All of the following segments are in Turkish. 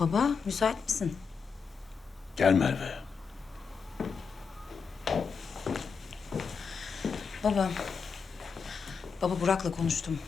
Baba müsait misin? Gel Merve. Baba. Baba Burak'la konuştum.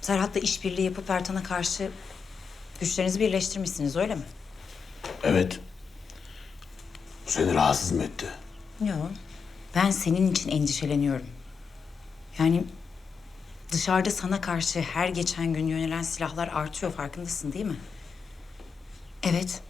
Serhat'la işbirliği yapıp Ertan'a karşı güçlerinizi birleştirmişsiniz öyle mi? Evet. Bu seni rahatsız mı etti? Yok. Ben senin için endişeleniyorum. Yani dışarıda sana karşı her geçen gün yönelen silahlar artıyor farkındasın değil mi? Evet.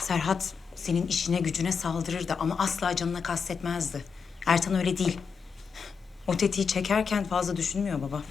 Serhat senin işine gücüne saldırırdı ama asla canına kastetmezdi. Ertan öyle değil. O tetiği çekerken fazla düşünmüyor baba.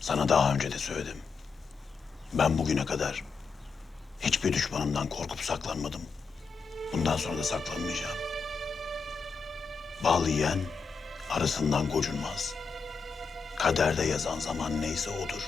Sana daha önce de söyledim. Ben bugüne kadar hiçbir düşmanımdan korkup saklanmadım. Bundan sonra da saklanmayacağım. Bal yiyen arasından gocunmaz. Kaderde yazan zaman neyse odur.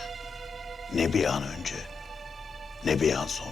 Ne bir an önce, ne bir an sonra.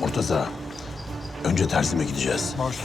Murtaza, önce tersime gideceğiz. Baş.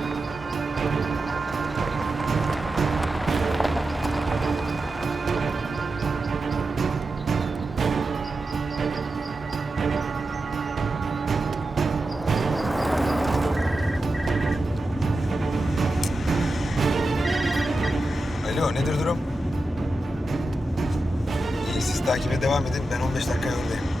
Siz takibe devam edin. Ben 15 dakikaya oradayım.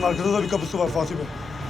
Buranın arkada da bir kapısı var Fatih Bey.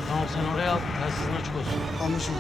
Tamam sen oraya al. Telsizin açık olsun. Anlaşıldı.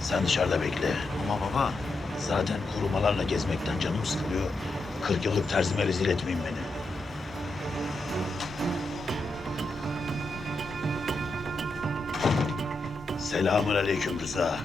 Sen dışarıda bekle. Ama baba, zaten korumalarla gezmekten canım sıkılıyor. 40 yıllık terzime rezil etmeyin beni. Selamun aleyküm Rıza.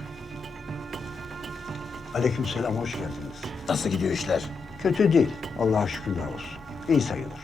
Aleykümselam, hoş geldiniz. Nasıl gidiyor işler? Kötü değil, Allah'a şükürler olsun. İyi sayılır.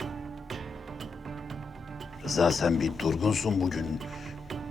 Rıza sen bir durgunsun bugün.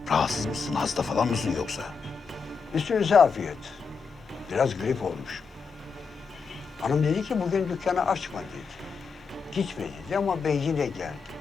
Rahatsız mısın? Hasta falan mısın yoksa? Üstünüze afiyet. Biraz grip olmuş. Hanım dedi ki bugün dükkanı açma dedi. Gitme dedi ama bey yine geldi.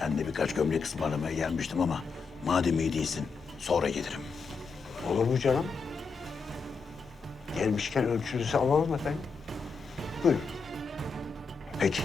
Ben de birkaç gömlek ısmarlamaya gelmiştim ama madem iyi değilsin sonra gelirim. Olur mu canım? Gelmişken ölçünüzü alalım efendim. Buyurun. Peki.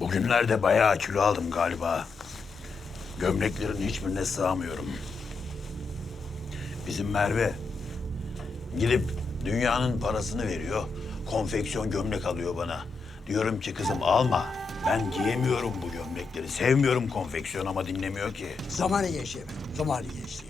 Bugünlerde bayağı kilo aldım galiba. Gömleklerin hiçbirine sığamıyorum. Bizim Merve gidip dünyanın parasını veriyor. Konfeksiyon gömlek alıyor bana. Diyorum ki kızım alma. Ben giyemiyorum bu gömlekleri. Sevmiyorum konfeksiyon ama dinlemiyor ki. Zamanı geçti efendim, zamanı geçti.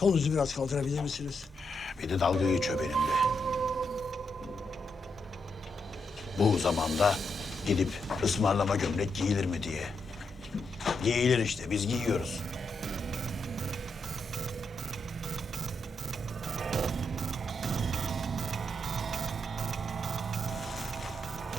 Kolunuzu biraz kaldırabilir misiniz? Bir de dalga geçiyor benimle. Bu zamanda gidip ısmarlama gömlek giyilir mi diye. Giyilir işte, biz giyiyoruz.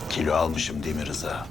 Kilo almışım değil mi Rıza?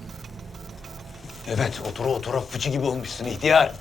Evet otura otura fıçı gibi olmuşsun ihtiyar.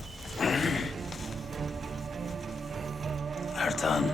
Ertan,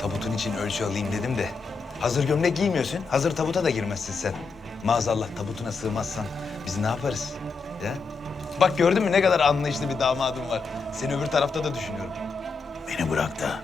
Tabutun için ölçü alayım dedim de. Hazır gömlek giymiyorsun. Hazır tabuta da girmezsin sen. Maazallah tabutuna sığmazsan biz ne yaparız? Ya? Bak gördün mü ne kadar anlayışlı bir damadım var. Seni öbür tarafta da düşünüyorum. beni bırak da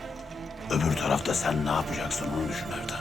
öbür tarafta sen ne yapacaksın onu düşün Ertan.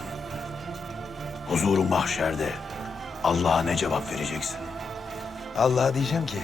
Huzuru mahşerde Allah'a ne cevap vereceksin? Allah'a diyeceğim ki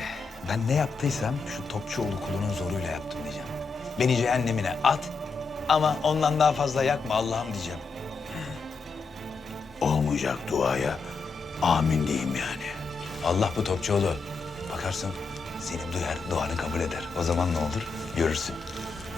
ben ne yaptıysam şu Topçuoğlu kulunun zoruyla yaptım diyeceğim. Beni cehennemine at ama ondan daha fazla yakma Allah'ım diyeceğim. Olmayacak duaya amin diyeyim yani. Allah bu Topçuoğlu bakarsın seni duyar, duanı kabul eder. O zaman ne olur? Görürsün.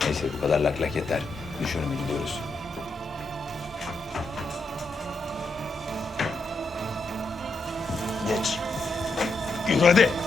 Neyse bu kadar lak lak yeter. Düşünümü gidiyoruz. Geç. それで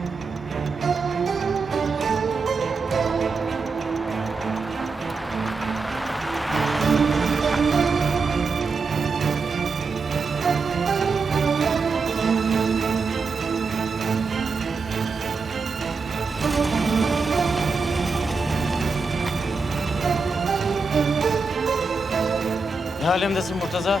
alemdesin Murtaza?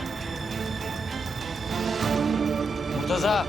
Murtaza!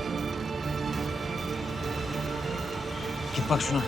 Git bak şuna.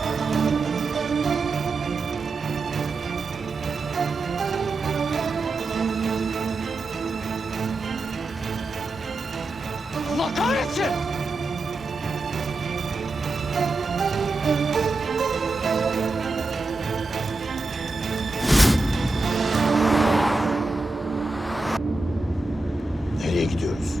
Gidiyoruz?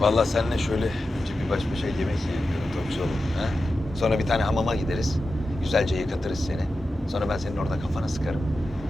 Vallahi seninle şöyle önce bir baş başa yemek yiyelim diyorum Topçuoğlu. Ha? Sonra bir tane hamama gideriz. Güzelce yıkatırız seni. Sonra ben senin orada kafana sıkarım.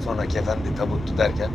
Sonra kefendi tabuttu derken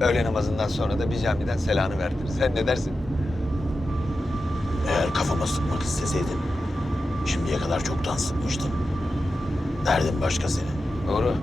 öğle namazından sonra da bir camiden selanı verdirir. Sen ne dersin? Eğer kafama sıkmak isteseydin şimdiye kadar çoktan sıkmıştım. Derdin başka senin. Doğru.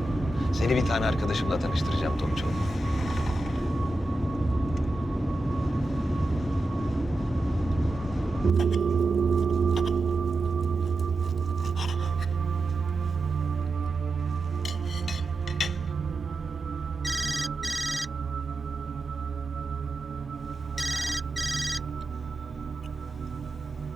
Seni bir tane arkadaşımla tanıştıracağım Topçuoğlu.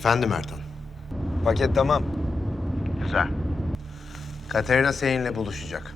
Efendim Ertan. Paket tamam. Güzel. Katerina seninle buluşacak.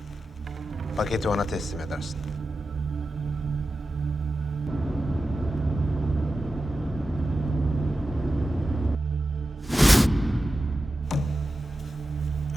Paketi ona teslim edersin.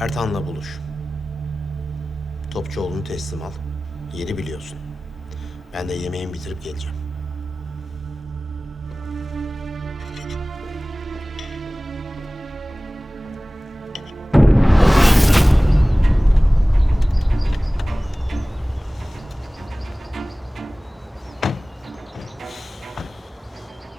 Ertan'la buluş. Topçuoğlu'nu teslim al. Yeri biliyorsun. Ben de yemeğimi bitirip geleceğim.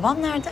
Babam nerede?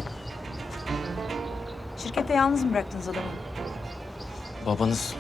Şirkette yalnız mı bıraktınız adamı? Babanız...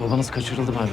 Babanız kaçırıldı Hanım.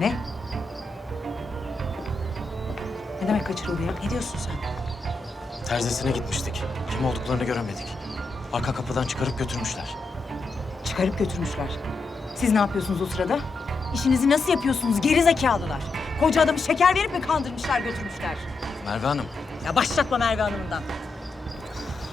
Ne? Ne demek kaçırıldı ya? Ne diyorsun sen? Terzisine gitmiştik. Kim olduklarını göremedik. Arka kapıdan çıkarıp götürmüşler. Çıkarıp götürmüşler. Siz ne yapıyorsunuz o sırada? İşinizi nasıl yapıyorsunuz geri zekalılar? Koca adamı şeker verip mi kandırmışlar götürmüşler? Merve Hanım, Ya başlatma Merve Hanım'dan.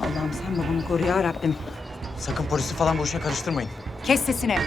Allah'ım sen babamı koru ya Rabbim. sakın polisi falan bu işe karıştırmayın. Kes sesini.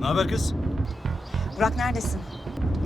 Ne haber kız? Burak neredesin?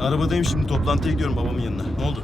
Arabadayım şimdi toplantıya gidiyorum babamın yanına. Ne oldu?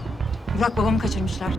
Burak babamı kaçırmışlar.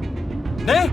Ne?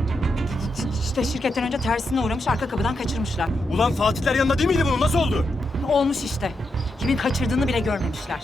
İşte şirketten önce tersine uğramış arka kapıdan kaçırmışlar. Ulan Fatihler yanında değil miydi bunun? Nasıl oldu? Olmuş işte. Kimin kaçırdığını bile görmemişler.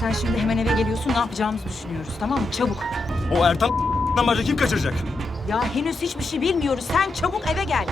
Sen şimdi hemen eve geliyorsun ne yapacağımızı düşünüyoruz tamam mı? Çabuk. O Ertan'dan başka kim kaçıracak? Ya henüz hiçbir şey bilmiyoruz. Sen çabuk eve gel.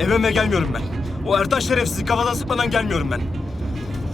Evime gelmiyorum ben. O Ertan şerefsizi kafadan sıkmadan gelmiyorum ben.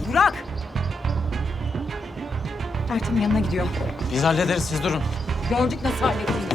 Burak! Ertem'in yanına gidiyor. Biz hallederiz siz durun. Gördük nasıl hallettiğinizi.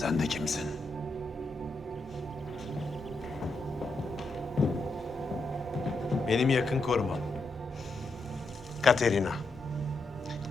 Sen de kimsin? Benim yakın korumam. Katerina.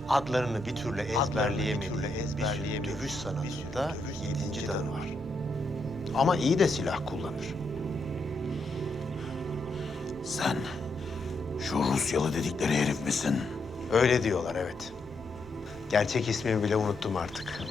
Adlarını bir türlü ezberleyemediğim bir dövüş sanatında yedinci dan var. Ama iyi de silah kullanır. Sen şu Rusyalı dedikleri herif misin? Öyle diyorlar evet. Gerçek ismimi bile unuttum artık.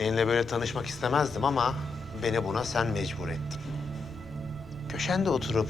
Seninle böyle tanışmak istemezdim ama beni buna sen mecbur ettin. Köşende oturup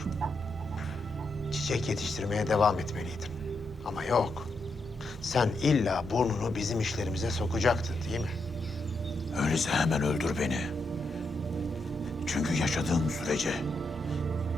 çiçek yetiştirmeye devam etmeliydin. Ama yok. Sen illa burnunu bizim işlerimize sokacaktın değil mi? Öyleyse hemen öldür beni. Çünkü yaşadığım sürece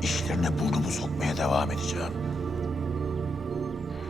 işlerine burnumu sokmaya devam edeceğim.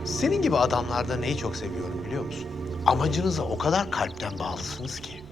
Senin gibi adamlarda neyi çok seviyorum biliyor musun? Amacınıza o kadar kalpten bağlısınız ki.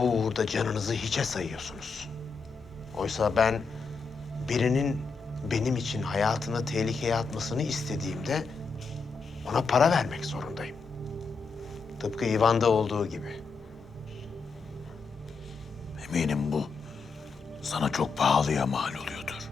Bu uğurda canınızı hiçe sayıyorsunuz. Oysa ben birinin benim için hayatını tehlikeye atmasını istediğimde ona para vermek zorundayım. Tıpkı Ivan'da olduğu gibi. Eminim bu sana çok pahalıya mal oluyordur.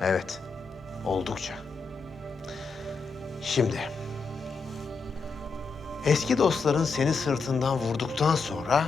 Evet, oldukça. Şimdi, eski dostların seni sırtından vurduktan sonra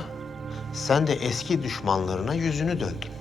sen de eski düşmanlarına yüzünü döndün.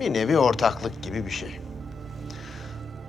Bir nevi ortaklık gibi bir şey.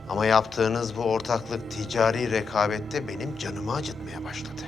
Ama yaptığınız bu ortaklık ticari rekabette benim canımı acıtmaya başladı.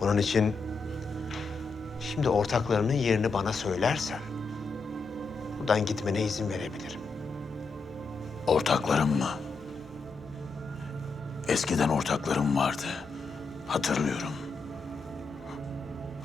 Onun için şimdi ortaklarının yerini bana söylersen buradan gitmene izin verebilirim. Ortaklarım mı? Eskiden ortaklarım vardı. Hatırlıyorum.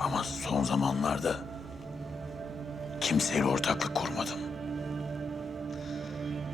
Ama son zamanlarda kimseyle ortaklık kurmadım.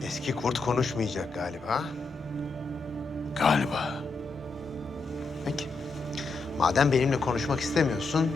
Eski kurt konuşmayacak galiba. Galiba. Peki. Madem benimle konuşmak istemiyorsun,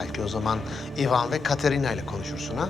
belki o zaman Ivan ve Katerina ile konuşursun ha?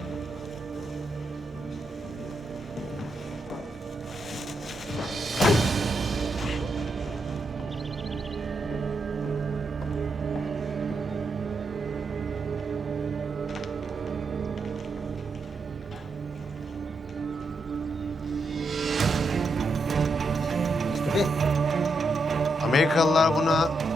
Amerikalılar buna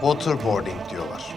waterboarding diyorlar.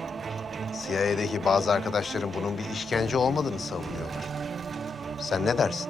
CIA'deki bazı arkadaşlarım bunun bir işkence olmadığını savunuyorlar. Sen ne dersin?